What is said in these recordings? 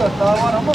da daha var ama.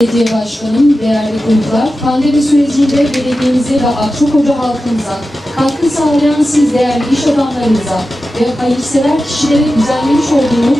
Belediye Başkanım, değerli konuklar, pandemi sürecinde belediyemize ve Akçakoca halkımıza katkı sağlayan siz değerli iş adamlarımıza ve hayırsever kişilere düzenlemiş olduğunuz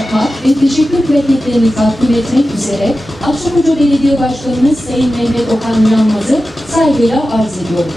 Yapmak ve teşekkür plaketlerini takdim etmek üzere Akçakoca Belediye Başkanımız Sayın Mehmet Okan Yanmaz'ı saygıyla arz ediyorum.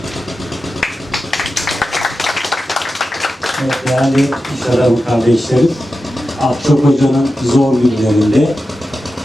Evet, değerli iş adamı kardeşlerim, Akçok Hoca'nın zor günlerinde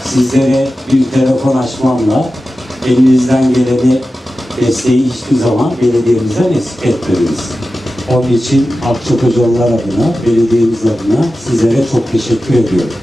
sizlere bir telefon açmamla elinizden geleni desteği hiçbir zaman belediyemizden eksik etmediniz. Onun için Akçok Hocalılar adına, belediyemiz adına sizlere çok teşekkür ediyorum.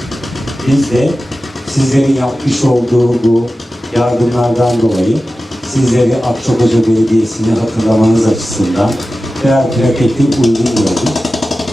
Biz de sizlerin yapmış olduğu bu yardımlardan dolayı sizleri Akçok Hoca Belediyesi'ni hatırlamanız açısından birer plaketi uygun gördük.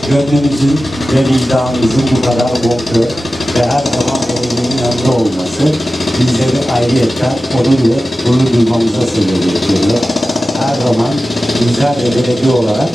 Gönlümüzün ve vicdanımızın bu kadar bonkör ve her zaman belediyenin yanında olması bizleri ayrıyetten onur ve gurur duymamıza sebebiyet veriyor. Her zaman bizler de belediye olarak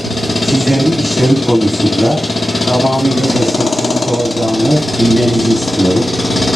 sizlerin işleri konusunda tamamıyla destekçiniz olacağını bilmenizi istiyorum.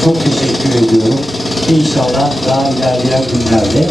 Çok teşekkür ediyorum. İnşallah daha ilerleyen günlerde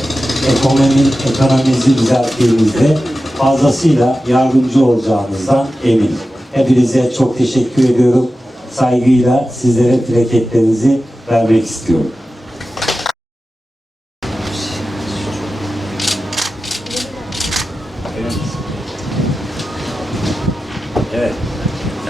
ekonomi, ekonomimizi düzelttiğimizde fazlasıyla yardımcı olacağınızdan eminim. Hepinize çok teşekkür ediyorum. Saygıyla sizlere plaketlerinizi vermek istiyorum.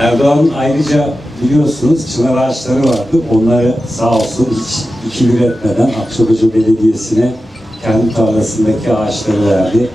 Erdoğan ayrıca biliyorsunuz çınar ağaçları vardı. Onları sağ olsun hiç ikili etmeden Akçakoca Belediyesi'ne kendi tarlasındaki ağaçları verdi.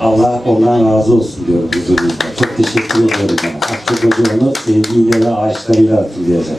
Allah ondan razı olsun diyorum huzurunuzda. Çok teşekkür ediyorum bana. Akçakoca onu sevgiyle ve ağaçlarıyla hatırlayacak.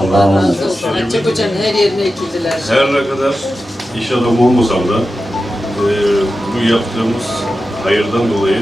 Allah razı olsun. Hoca'nın her yerine ekildiler. Her ne kadar iş adamı olmasam da e, bu yaptığımız hayırdan dolayı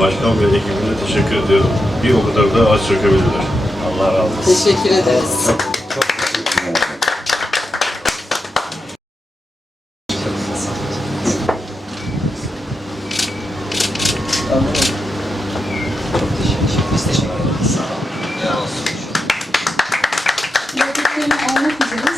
başkan ve ekibine teşekkür ediyorum. Bir o kadar da ağaç sökebilirler. Allah razı olsun. Teşekkür ederiz.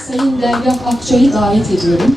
Sayın Dergah Akçay'ı davet ediyorum.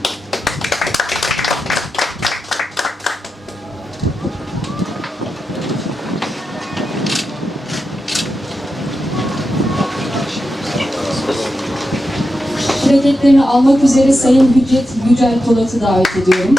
Plaketlerini almak üzere Sayın Hüccet Yücel Polat'ı davet ediyorum.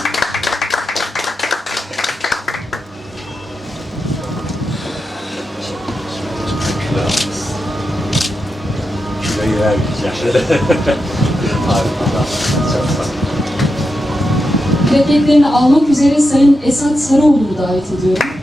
Plaketlerini almak üzere Sayın Esat Sarıoğlu'nu davet ediyorum.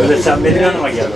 Öyle sen benim yanıma gel.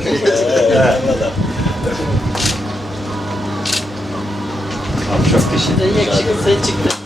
Abi çok teşekkür ederim. Çıktı.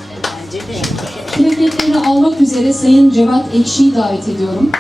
Plaketlerini almak üzere Sayın Cevat Ekşi'yi davet ediyorum.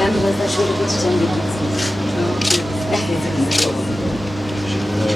Ben birazdan şöyle geçeceğim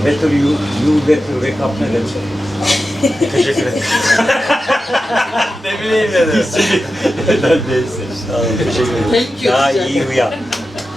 Better you, you better wake up ne demek? Teşekkür ederim. ne bileyim dedim. ben neyse. Tamam, teşekkür ederim. Thank you. Daha iyi uyan.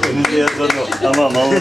Önünde yazan o. Tamam oldu.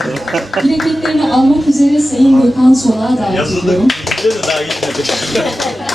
Plaketlerini almak üzere Sayın Gökhan Solak'ı davet ediyorum. Dedi daha gitmedi.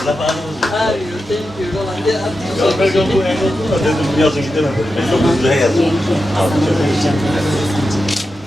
Zamanımız yok. Arıyor, thank you diye Ya atıyor. ben bu evde dedim bu yazın gidemedim. Ben çok hızlı yazdım. Çok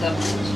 Tamam.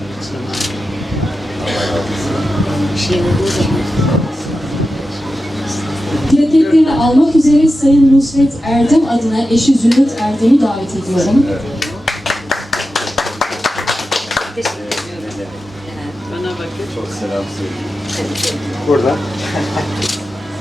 Plaketlerini almak üzere Sayın Nusret Erdem adına eşi Zümrüt Erdem'i davet ediyorum. Bana bakın. çok selam söyleyeyim. Burada.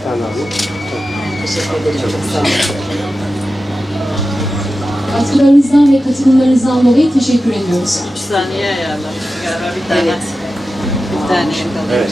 Sen abi. Teşekkür ederim. Çok sağ olun. Katkılarınızdan ve katılımlarınızdan dolayı teşekkür ediyoruz. 3 saniye ayarlamış galiba bir tane. Evet. Evet.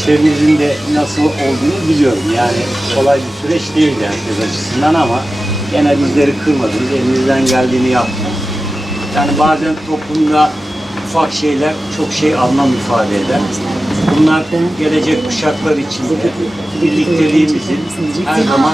İşlerimizin de nasıl olduğunu biliyorum. Yani kolay bir süreç değildi herkes açısından ama gene bizleri kırmadınız, elinizden geldiğini yaptınız. Yani bazen toplumda ufak şeyler çok şey anlam ifade eder. Bunlar gelecek kuşaklar için de birlikteliğimizin her zaman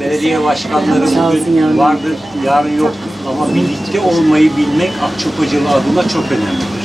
belediye başkanları bugün vardır, yarın yoktur. Ama birlikte olmayı bilmek Akçakocalı adına çok önemlidir.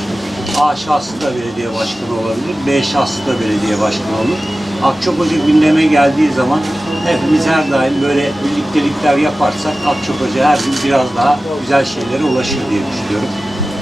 A şahsı da belediye başkanı olabilir, B şahsı da belediye başkanı olur. Akçakoca gündeme geldiği zaman hepimiz her daim böyle birliktelikler yaparsak Akçakoca her gün biraz daha güzel şeylere ulaşır diye düşünüyorum.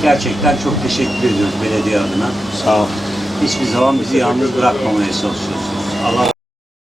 Gerçekten çok teşekkür ediyoruz belediye adına. Sağ ol. Hiçbir zaman bizi yalnız bırakmamaya çalışıyorsunuz. Allah